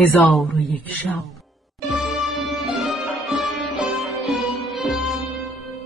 هزار و یک شب.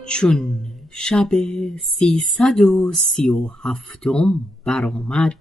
چون شب سیصد و سی و هفتم برآمد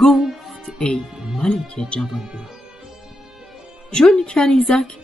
گفت ای ملک جوانبخت چون کنیزک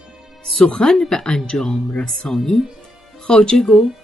سخن به انجام رسانی؟ خاجه گفت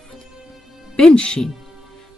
بنشین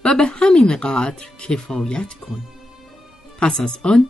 و به همین قدر کفایت کن. پس از آن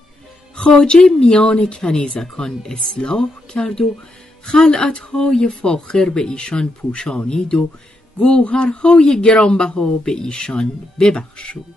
خاجه میان کنیزکان اصلاح کرد و خلعتهای فاخر به ایشان پوشانید و گوهرهای گرانبها به ایشان ببخشود.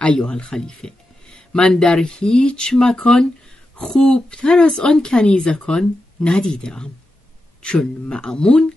ایها الخلیفه من در هیچ مکان خوبتر از آن کنیزکان ندیدم چون معمون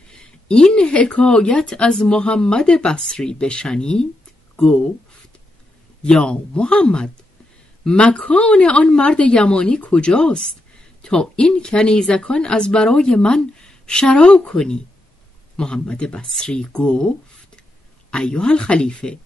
این حکایت از محمد بصری بشنید گفت یا محمد مکان آن مرد یمانی کجاست تا این کنیزکان از برای من شرا کنی؟ محمد بصری گفت ایها الخلیفه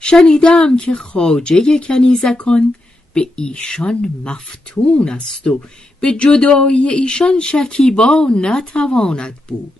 شنیدم که خاجه کنیزکان به ایشان مفتون است و به جدایی ایشان شکیبا نتواند بود.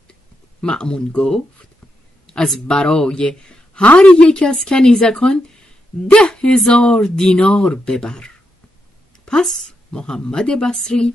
معمون گفت از برای هر یک از کنیزکان ده هزار دینار ببر. پس محمد بصری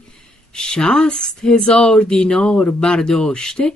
شست هزار دینار برداشته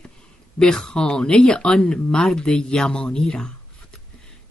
به خانه آن مرد یمانی رفت.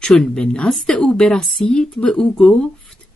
چون به نزد او برسید به او گفت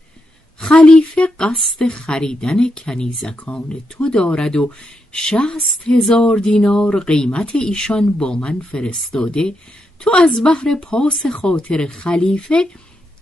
خلیفه قصد خریدن کنیزکان تو دارد و شست هزار دینار قیمت ایشان با من فرستاده. تو از بحر پاس خاطر خلیفه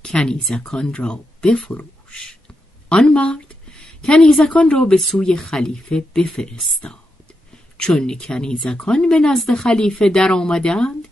کنیزکان را بفروش. آن مرد کنیزکان را به سوی خلیفه بفرستاد. چون کنیزکان به نزد خلیفه در آمدند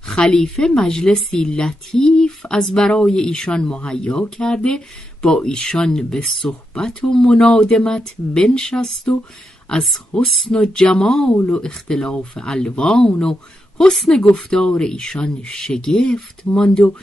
خلیفه مجلسی لطیف از برای ایشان مهیا کرده با ایشان به صحبت و منادمت بنشست و از حسن و جمال و اختلاف الوان و حسن گفتار ایشان شگفت ماند و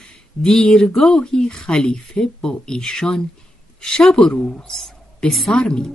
دیرگاهی خلیفه با ایشان شب و روز به سر می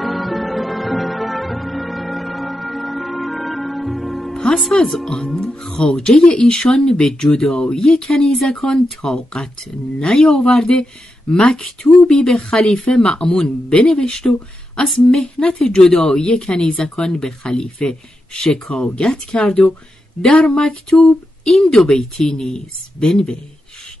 پس از آن خاجه ایشان به جدایی کنیزکان طاقت نیاورده مکتوبی به خلیفه معمون بنوشت و از مهنت جدایی کنیزکان به خلیفه شکایت کرد و در مکتوب این دو بیتی نیز بنوشت.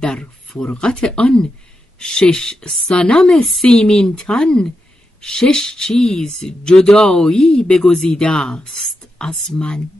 در فرقت آن شش سنم سیمین تن شش چیز جدایی بگزیده است. از من.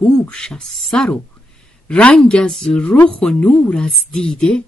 هوش از سر و رنگ از رخ و نور از دیده.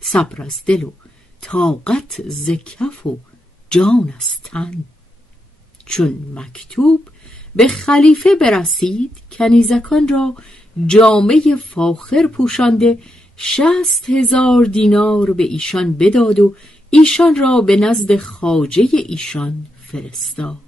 صبر از دل و طاقت ز کف و جان از تن. چون مکتوب به خلیفه برسید کنیزکان را جامعه فاخر پوشانده شست هزار دینار به ایشان بداد و ایشان را به نزد خاجه ایشان فرستاد.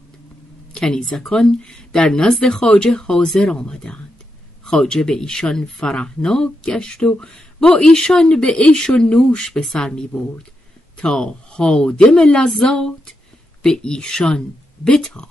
کنیزکان در نزد خاجه حاضر آمدند. خاجه به ایشان فرهناک گشت و با ایشان به عیش و نوش به سر می برد تا حادم لذات به ایشان بتا.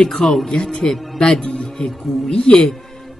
حکایت بدیه گویی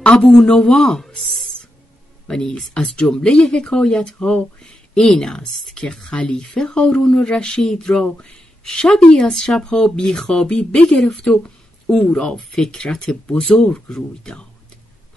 ابو نواس. و نیز از جمله حکایت ها این است که خلیفه هارون و رشید را شبی از شبها بیخوابی بگرفت و او را فکرت بزرگ روی داد.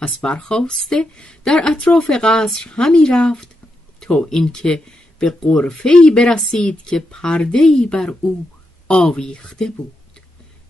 پس برخواسته در اطراف قصر همی رفت تا اینکه به قرفه‌ای برسید که پرده‌ای بر او آویخته بود.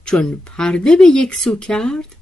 چون پرده به یک سو کرد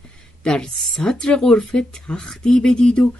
در صدر قرفه تختی بدید و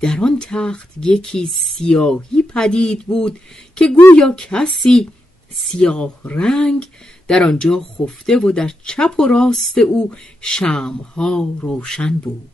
در آن تخت یکی سیاهی پدید بود که گویا کسی سیاه رنگ در آنجا خفته و در چپ و راست او شمها روشن بود.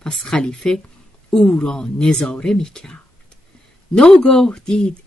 پس خلیفه او را نظاره می کرد ناگاه دید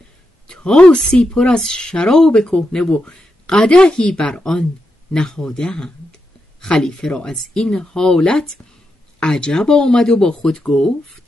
تاسی پر از شراب کهنه و قدهی بر آن نهادهاند. خلیفه را از این حالت عجب آمد و با خود گفت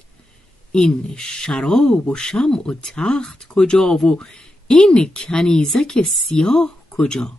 این شراب و شمع و تخت کجا و این کنیزک سیاه کجا؟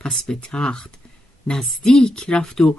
پس به تخت نزدیک رفت و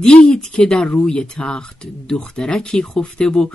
دید که در روی تخت دخترکی خفته و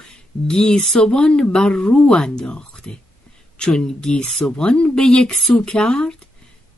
گیسوان بر رو انداخته. چون گیسوان به یک سو کرد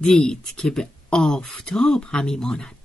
دید که به آفتاب همی ماند.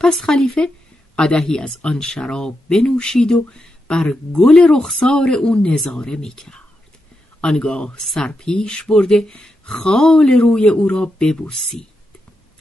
پس خلیفه قدهی از آن شراب بنوشید و بر گل رخسار او نظاره می کرد. آنگاه سرپیش برده خال روی او را ببوسید.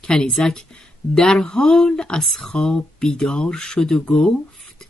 کنیزک در حال از خواب بیدار شد و گفت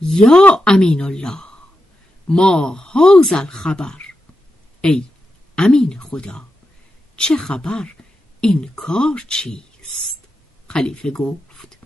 یا امین الله ما هازل خبر ای امین خدا چه خبر؟ این کار چیست؟ خلیفه گفت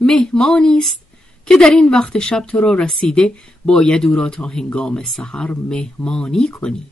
مهمانی است که در این وقت شب تو را رسیده باید او را تا هنگام سحر مهمانی کنی.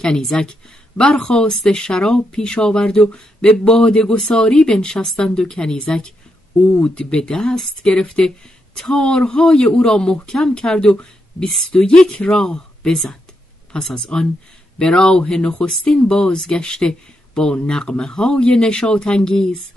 کنیزک برخواست شراب پیش آورد و به بادگساری بنشستند و کنیزک اود به دست گرفته تارهای او را محکم کرد و بیست و یک راه بزد. پس از آن به راه نخستین بازگشته با نقمه های نشاتانگیز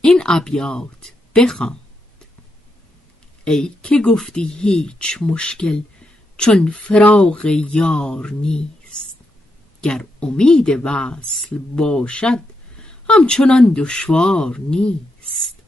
این ابیات بخواند. ای که گفتی هیچ مشکل چون فراغ یار نیست گر امید وصل باشد همچنان دشوار نیست.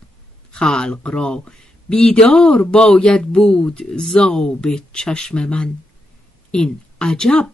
خلق را بیدار باید بود زاب چشم من این عجب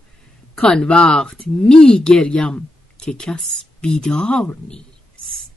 کان وقت می گریم که کس بیدار نیست.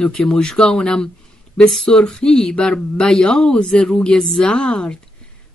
نوک مژگانم به سرخی بر بیاز روی زرد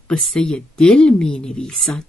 قصه دل می نویسد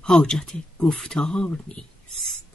حاجت گفتار نیست.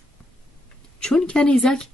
چون کنیزک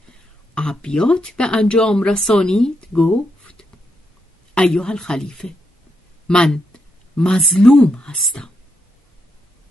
ابیات به انجام رسانید گفت ایوه الخلیفه من مظلوم هستم.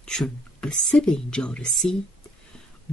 چون قصه به اینجا رسید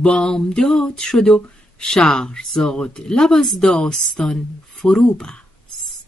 بامداد شد و شهرزاد لب از داستان فرو بست.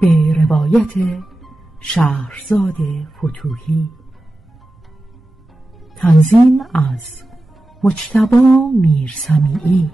به روایت شهرزاد فتوهی تنظیم از مجتبا میرسمیعی.